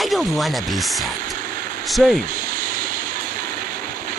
I don't want to be set. Same.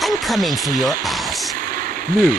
I'm coming for your ass. New.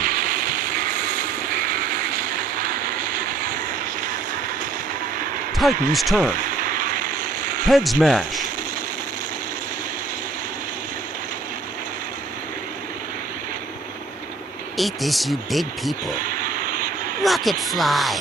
Titan's turn. Head smash. Eat this, you big people. Rocket fly.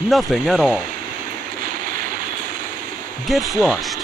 Nothing at all. Get flushed.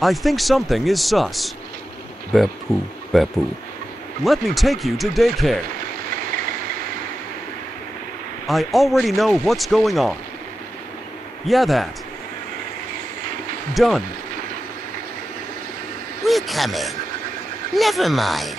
I think something is sus. Beppu, Beppu. Let me take you to daycare. I already know what's going on. Yeah, that. Done. We're coming. Never mind.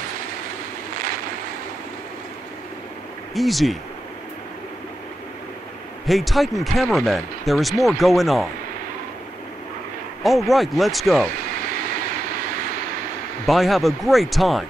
Easy. Hey, Titan cameraman, there is more going on. All right, let's go. Bye, have a great time.